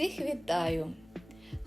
Усіх вітаю!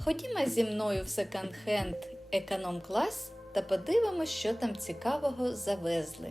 Ходімо зі мною в секонд-хенд економ-клас та подивимось, що там цікавого завезли.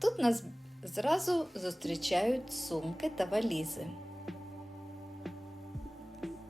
Тут нас зразу зустрічають сумки та валізи.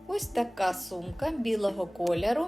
Ось така сумка білого кольору,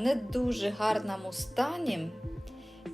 не дуже гарному стані,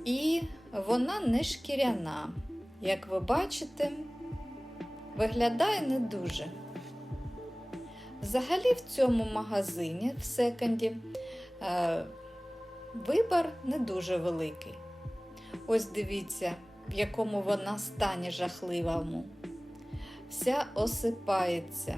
і вона не шкіряна. Як ви бачите, виглядає не дуже. Взагалі в цьому магазині в секонді е, вибір не дуже великий. Ось дивіться, в якому вона стані жахливому. Вся осипається.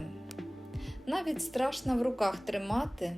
Навіть страшно в руках тримати,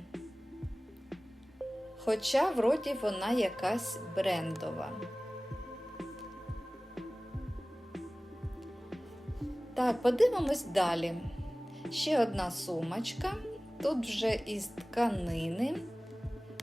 хоча вроді вона якась брендова. Так, подивимось далі. Ще одна сумочка. Тут вже із тканини.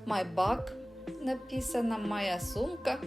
Майбак написана моя сумка.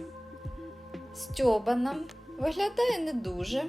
Стьобана. Виглядає не дуже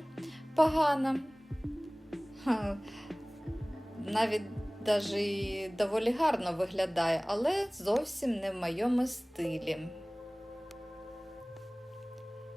погано. Навіть даже і доволі гарно виглядає, але зовсім не в моєму стилі.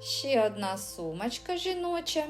Ще одна сумочка жіноча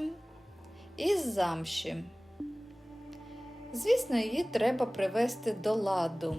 із замші. Звісно, її треба привести до ладу,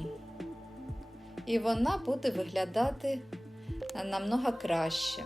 і вона буде виглядати намного краще.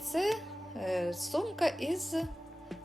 Це е, сумка із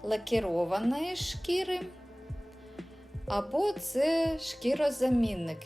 лакірованої шкіри, або це шкірозамінник.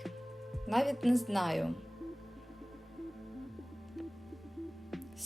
Навіть не знаю.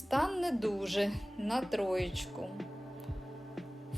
Стан не дуже на троєчку.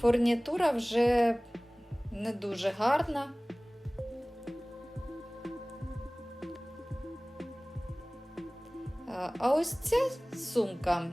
Фурнітура вже не дуже гарна. А ось ця сумка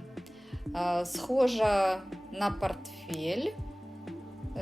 схожа на портфель,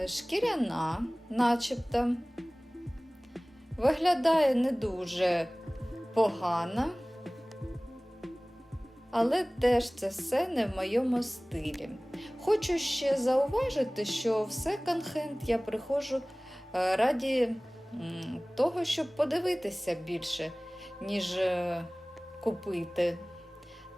шкіряна, начебто. Виглядає не дуже погано але теж це все не в моєму стилі. Хочу ще зауважити, що в секонд-хенд я приходжу е, раді того, щоб подивитися більше, ніж е, купити,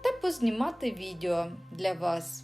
та познімати відео для вас.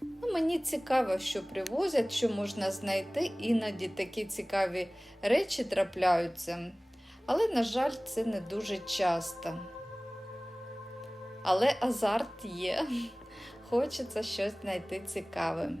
Ну, Мені цікаво, що привозять, що можна знайти, іноді такі цікаві речі трапляються, але, на жаль, це не дуже часто. Але азарт є. Хочеться щось знайти цікаве.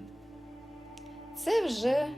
Це вже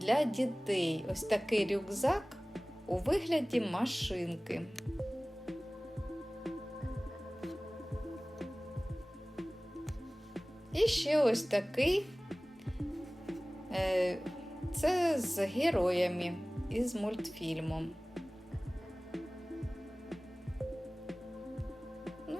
для дітей ось такий рюкзак у вигляді машинки. І ще ось такий е, це з героями із мультфільмом.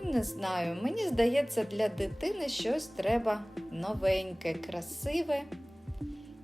Не знаю. Мені здається, для дитини щось треба новеньке, красиве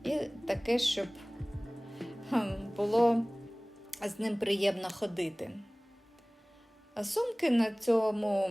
і таке, щоб було з ним приємно ходити. А сумки на цьому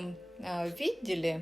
відділі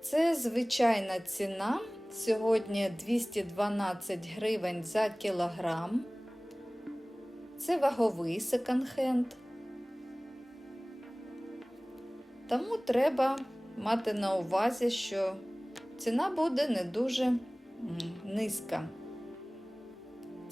це звичайна ціна. Сьогодні 212 гривень за кілограм. Це ваговий секонд-хенд. Тому треба мати на увазі, що ціна буде не дуже низька.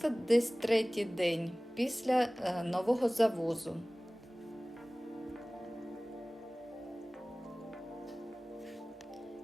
Це десь третій день після е, нового завозу.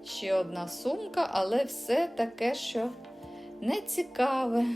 Ще одна сумка, але все таке, що не цікаве.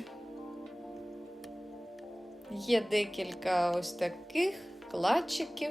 Є декілька ось таких кладчиків.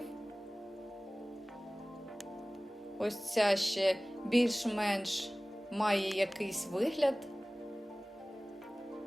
Ось ця ще більш-менш має якийсь вигляд.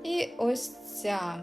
І ось ця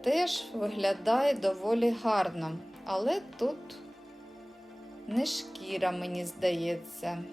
теж виглядає доволі гарно, але тут не шкіра, мені здається.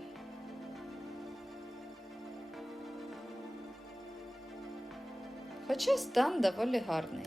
Хоча стан доволі гарний.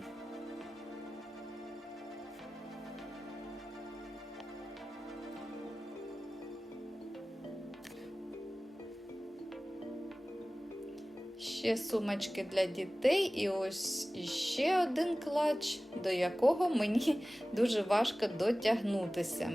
Ще сумочки для дітей, і ось ще один клач, до якого мені дуже важко дотягнутися.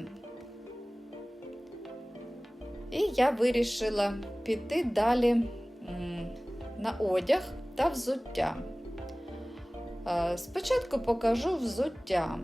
І я вирішила піти далі на одяг та взуття. Е, Спочатку покажу взуття.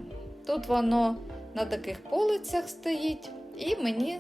Тут воно на таких полицях стоїть, і мені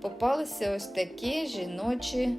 попалися ось такі жіночі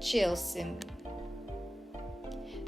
Челсі.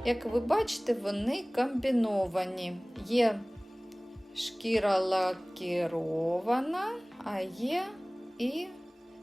Як ви бачите, вони комбіновані. Є шкіра лакірована, а є і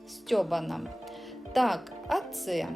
стьобана. Так, а це?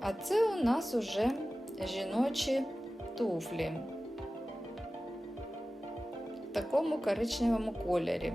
А це у нас уже жіночі туфлі в такому коричневому кольорі.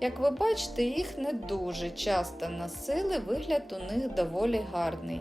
Як ви бачите, їх не дуже часто носили, вигляд у них доволі гарний.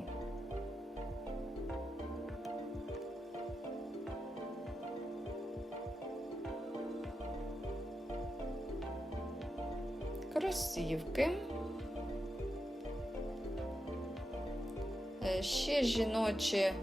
Жіночі е,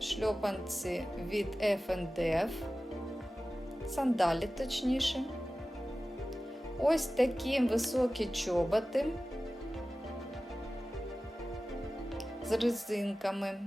шльопанці від F&F, сандалі точніше. Ось такі високі чоботи з резинками.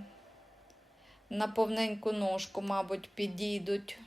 На повненьку ножку, мабуть, підійдуть.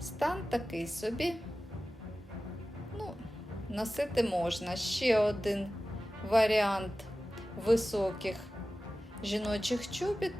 Стан такий собі. Ну, носити можна. Ще один варіант високих жіночих чобіт.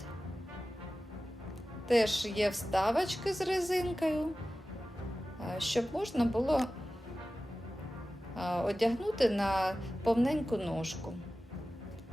Теж є вставочки з резинкою, щоб можна було одягнути на повненьку ножку.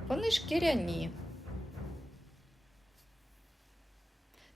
Вони шкіряні.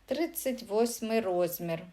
38 розмір.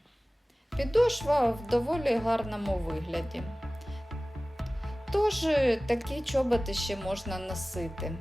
Підошва в доволі гарному вигляді. Тож такі чоботи ще можна носити.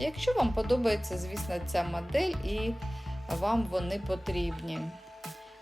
Якщо вам подобається, звісно, ця модель і вам вони потрібні.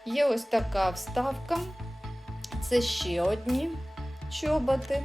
Є ось така вставка, це ще одні чоботи.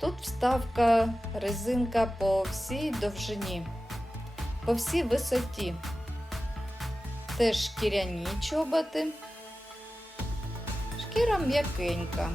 Тут вставка резинка по всій довжині, по всій висоті. Теж шкіряні чоботи. Шкіра м'якенька.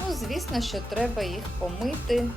Ну, звісно, що треба їх помити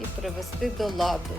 і привести до ладу.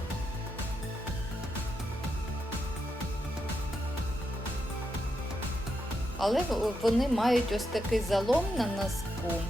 Але вони мають ось такий залом на носку.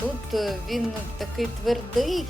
Тут він такий твердий,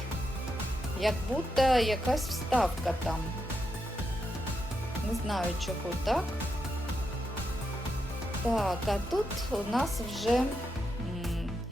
як будто якась вставка там. Не знаю, чого так. Так, а тут у нас вже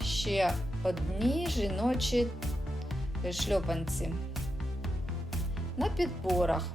ще одні жіночі шльопанці на підборах.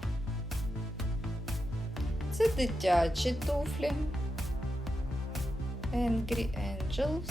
Це дитячі туфлі Angry Angels.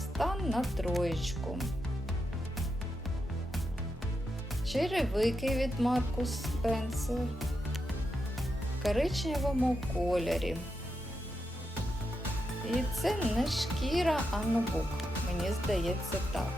Стан на троєчку. Черевики від Маркус Спенсер в коричневому кольорі. І це не шкіра, а нобук. Мені здається так.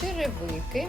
Черевики.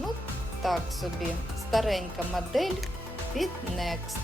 Ну, так собі, старенька модель від Next.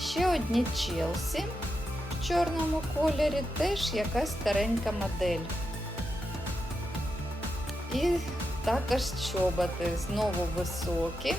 Ще одні Челсі в чорному кольорі, теж якась старенька модель. І також чоботи знову високі,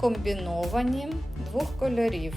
комбіновані двох кольорів.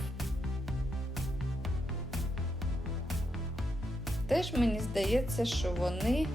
Теж мені здається, що вони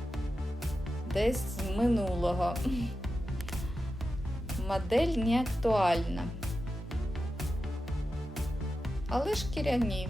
десь з минулого. Модель не актуальна. Але шкіряні.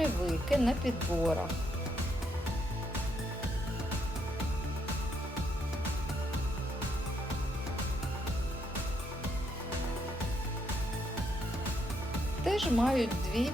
Черевики на підборах. теж мають дві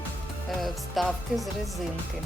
е, вставки з резинки.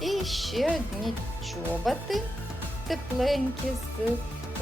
І ще одні чоботи тепленькі з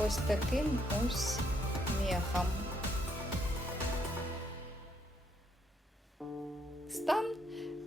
ось таким ось мехом.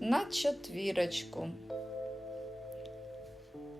На четвірочку.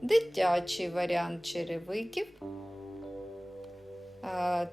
Дитячий варіант черевиків.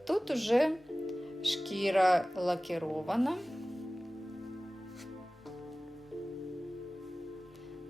Тут уже шкіра лакірована.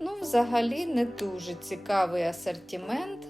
Ну, взагалі не дуже цікавий асортимент.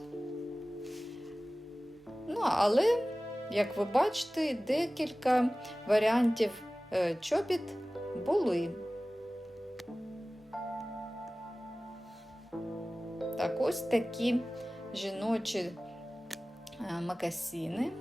Ну, але, як ви бачите, декілька варіантів е, чобіт були. Так, ось такі жіночі е, макасіни.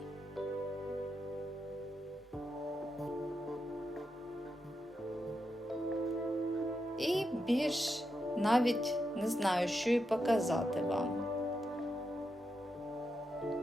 І більш навіть не знаю, що і показати вам.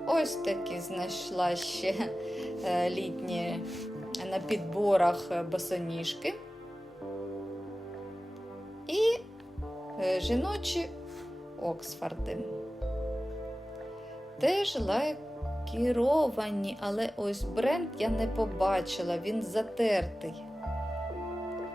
Ось такі знайшла ще е, літні на підборах е, босоніжки. І жіночі Оксфорди. Теж лакіровані, але ось бренд я не побачила, він затертий.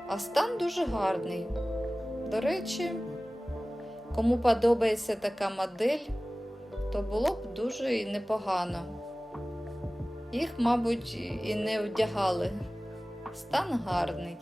А стан дуже гарний. До речі, кому подобається така модель, то було б дуже непогано. Їх, мабуть, і не вдягали. Стан гарний.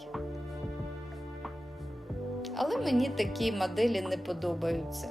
Але мені такі моделі не подобаються.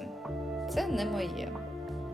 Це не моє.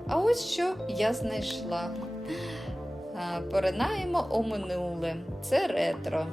А ось що я знайшла. Поринаємо у минуле. Це ретро.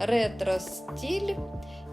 Ретро стіль.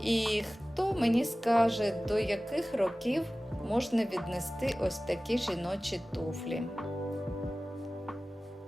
І хто мені скаже, до яких років можна віднести ось такі жіночі туфлі?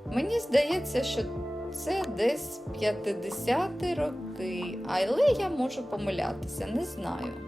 Мені здається, що це десь 50-ті роки, але я можу помилятися, не знаю.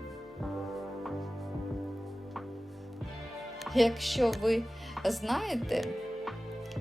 Якщо ви знаєте,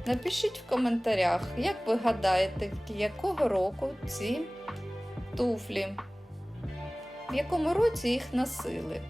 напишіть в коментарях, як ви гадаєте, якого року ці туфлі, в якому році їх носили.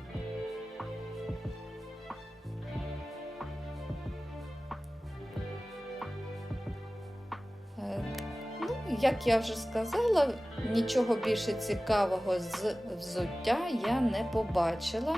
Ну, як я вже сказала, нічого більше цікавого з взуття я не побачила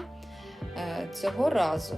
е, цього разу.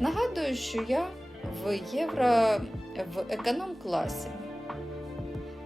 Нагадую, що я в євро в економ-класі.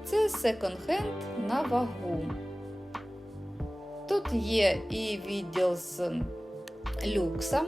Це секонд-хенд на вагу. Тут є і відділ з люксом.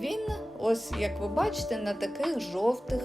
Він, ось, як ви бачите, на таких жовтих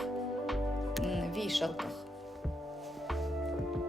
вішалках,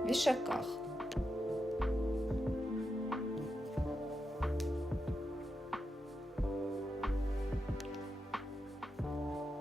вішаках.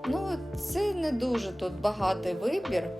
Ну, це не дуже тут багатий вибір.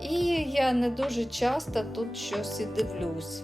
І я не дуже часто тут щось і дивлюсь.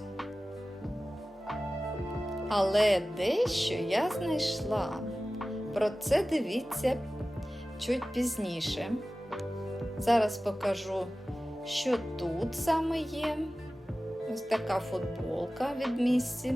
Але дещо я знайшла. Про це дивіться чуть пізніше. Зараз покажу, що тут саме є. Ось така футболка від місці.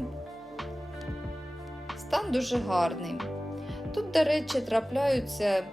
Стан дуже гарний. Тут, до речі, трапляються,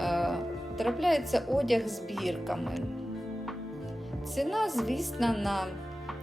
е, трапляється одяг з бірками. Ціна, звісно,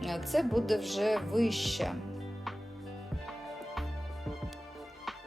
на це буде вже вища.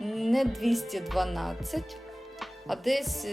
Не 212, а десь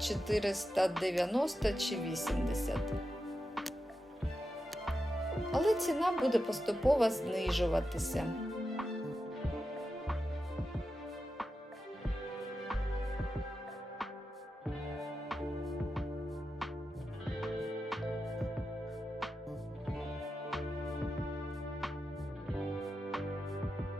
490 чи 80. Але ціна буде поступово знижуватися.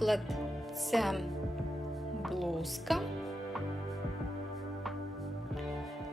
Наприклад, ця блузка,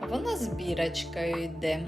вона з бірочкою йде.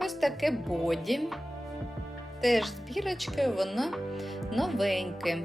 Ось таке боді, теж з бірочкою воно новеньке.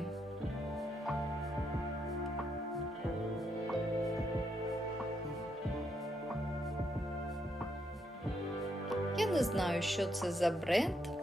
Я не знаю, що це за бренд.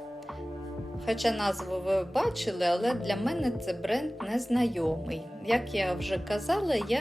Хоча назву ви бачили, але для мене це бренд незнайомий. Як я вже казала, я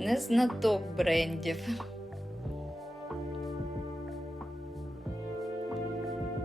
не знаток брендів.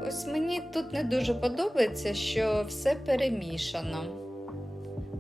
Ось мені тут не дуже подобається, що все перемішано.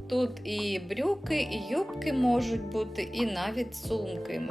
Тут і брюки, і юбки можуть бути, і навіть сумки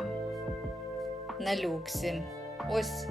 на люксі. Ось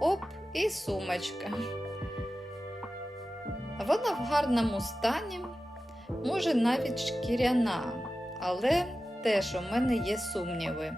оп, і сумочка. Вона в гарному стані, може навіть шкіряна, але теж у мене є сумніви.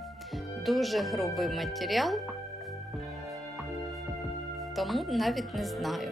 Дуже грубий матеріал, тому навіть не знаю.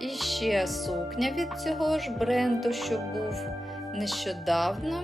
І ще сукня від цього ж бренду, що був нещодавно,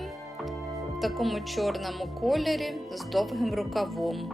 в такому чорному кольорі з довгим рукавом.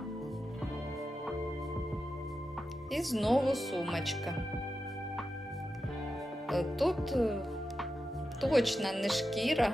І знову сумочка. Тут е, точно не шкіра.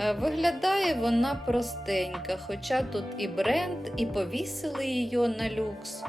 Е, Виглядає вона простенька, хоча тут і бренд, і повісили її на люкс.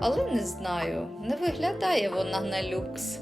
Але не знаю, не виглядає вона на люкс.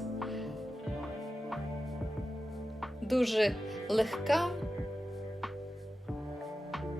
Дуже легка,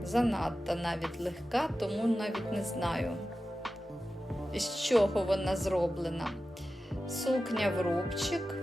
занадто навіть легка, тому навіть не знаю, з чого вона зроблена. Сукня в рубчик.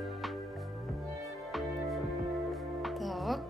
Так.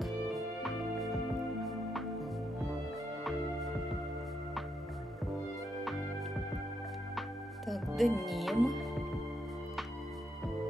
Так, денім.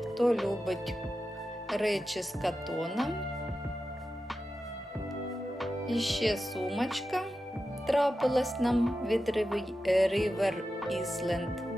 Хто любить речі з катоном. І ще сумочка трапилась нам від River Island.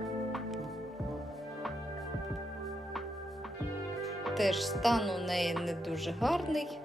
Теж стан у неї не дуже гарний.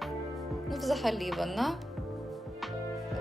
Взагалі вона,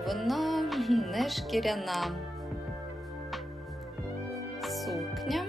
вона не шкіряна сукня.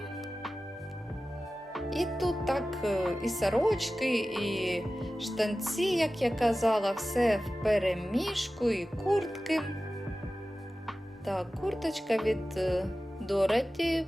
І тут так і сорочки, і штанці, як я казала, все в переміжку, і куртки. Так, курточка від Дороті.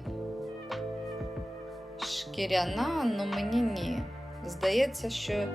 Шкіряна, ну мені ні. Здається, що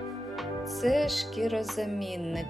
це шкірозамінник.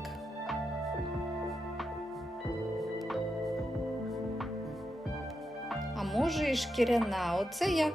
А може і шкіряна. Оце я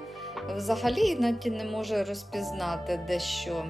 взагалі іноді не можу розпізнати дещо.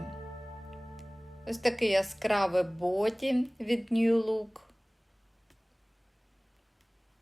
Ось таке яскраве боді від New Look.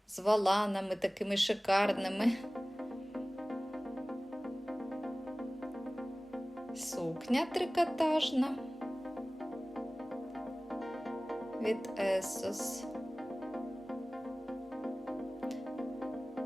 З валанами такими шикарними. Сукня трикотажна від Esos.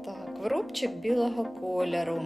Так, врубчик білого кольору.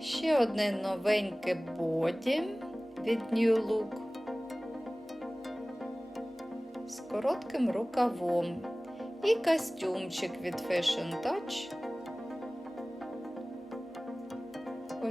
Ще одне новеньке боді від New Look з коротким рукавом і костюмчик від Fashion Touch.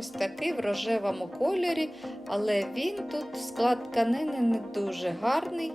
Ось такий в рожевому кольорі, але він тут склад тканини не дуже гарний.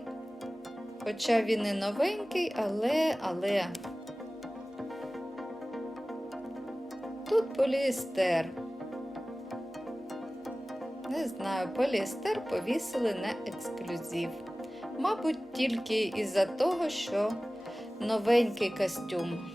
Хоча він і новенький, але, але тут поліестер. Не знаю, поліестер повісили на ексклюзив. Мабуть, тільки із-за того, що новенький костюм.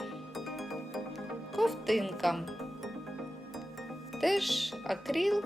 Ковтинка. Теж акрил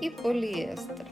і поліестер.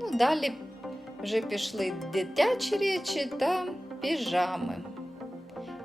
Ну, далі вже пішли дитячі речі та піжами.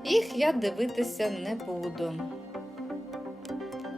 Їх я дивитися не буду.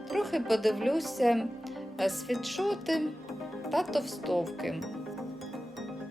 Трохи подивлюся світшоти та товстовки.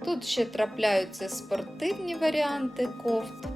Тут ще трапляються спортивні варіанти кофт.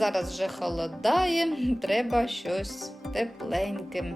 Зараз вже холодає, треба щось тепленьке.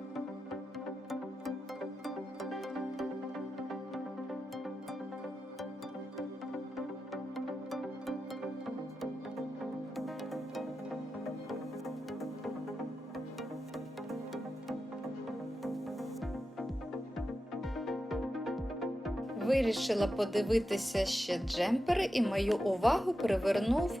Вирішила подивитися ще джемпери, і мою увагу привернув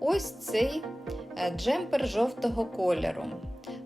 ось цей е, джемпер жовтого кольору.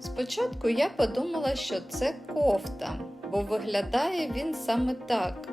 Спочатку я подумала, що це кофта, бо виглядає він саме так.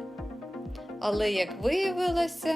Але, як виявилося,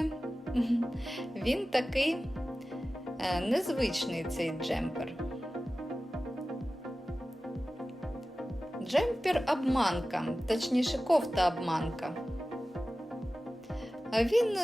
він такий е, незвичний цей джемпер. Джемпер обманка, точніше, кофта обманка. Він,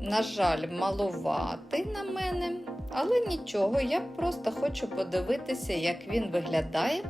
на жаль, малуватий на мене, але нічого, я просто хочу подивитися, як він виглядає,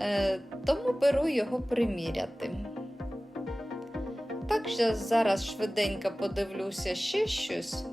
е, тому беру його приміряти. Так що зараз швиденько подивлюся ще щось.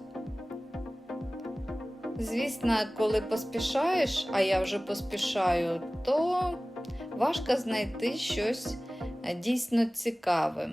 Звісно, коли поспішаєш, а я вже поспішаю, то важко знайти щось е, дійсно цікаве.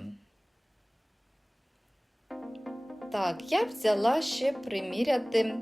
Так, я взяла ще приміряти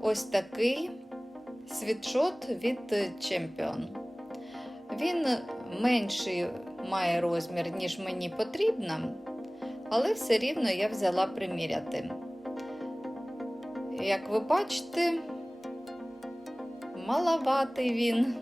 ось такий світшот від Champion. Він менший має розмір, ніж мені потрібно, але все рівно я взяла приміряти. Як ви бачите, маловатий він,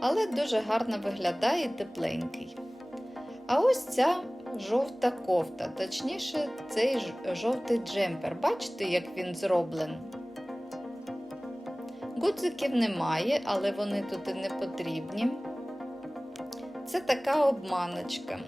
але дуже гарно виглядає тепленький. А ось ця жовта кофта, точніше, цей жовтий джемпер. Бачите, як він зроблений? Гудзиків немає, але вони тут і не потрібні. Це така обманочка.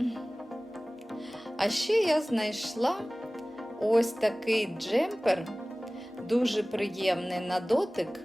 А ще я знайшла ось такий джемпер, дуже приємний на дотик,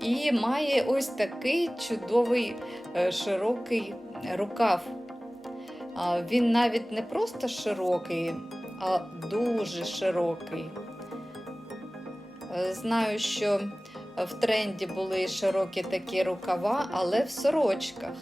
і має ось такий чудовий е, широкий рукав. Він навіть не просто широкий, а дуже широкий. Е, знаю, що в тренді були широкі такі рукава, але в сорочках.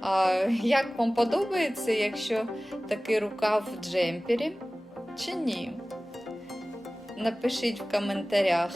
А Як вам подобається, якщо такий рукав в джемпері чи ні? Напишіть в коментарях.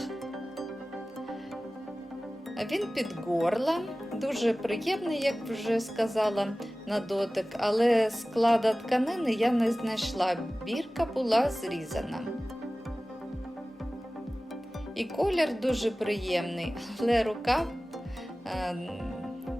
Він під горло, дуже приємний, як вже сказала, на дотик, але склада тканини я не знайшла. Бірка була зрізана. І колір дуже приємний, але рука е,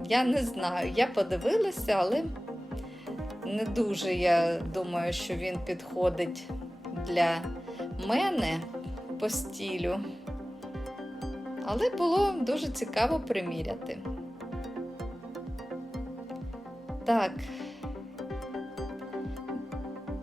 я не знаю. Я подивилася, але не дуже я думаю, що він підходить для мене по стілю. Але було дуже цікаво приміряти. Так,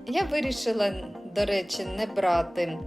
я вирішила, до речі, не брати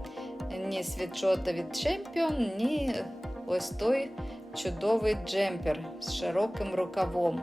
ні світшота від Champion, ні ось той чудовий джемпер з широким рукавом.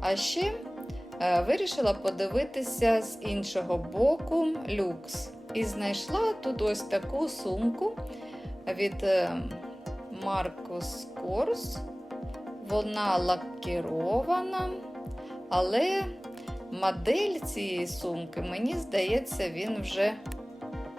А ще е, вирішила подивитися з іншого боку люкс. І знайшла тут ось таку сумку від е, Marcus Kors. Вона лакірована. Але модель цієї сумки, мені здається, він вже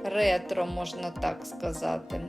ретро, можна так сказати.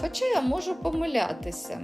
Хоча я можу помилятися.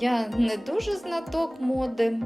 Я не дуже знаток моди,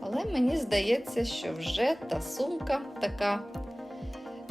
але мені здається, що вже та сумка така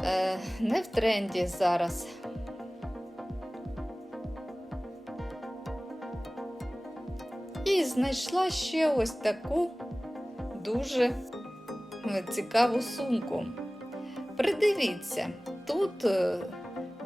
е, не в тренді зараз. Знайшла ще ось таку дуже цікаву сумку. Придивіться, тут е,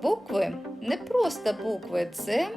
букви не просто букви, це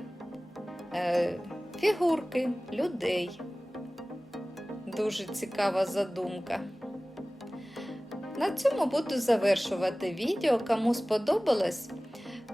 е, фігурки людей. Дуже цікава задумка. На цьому буду завершувати відео. Кому сподобалось,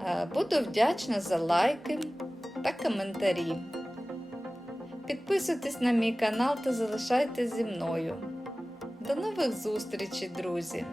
е, буду вдячна за лайки та коментарі. Підписуйтесь на мій канал та залишайтесь зі мною. До нових зустрічей, друзі!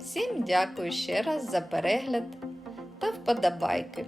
Всім дякую ще раз за перегляд та вподобайки.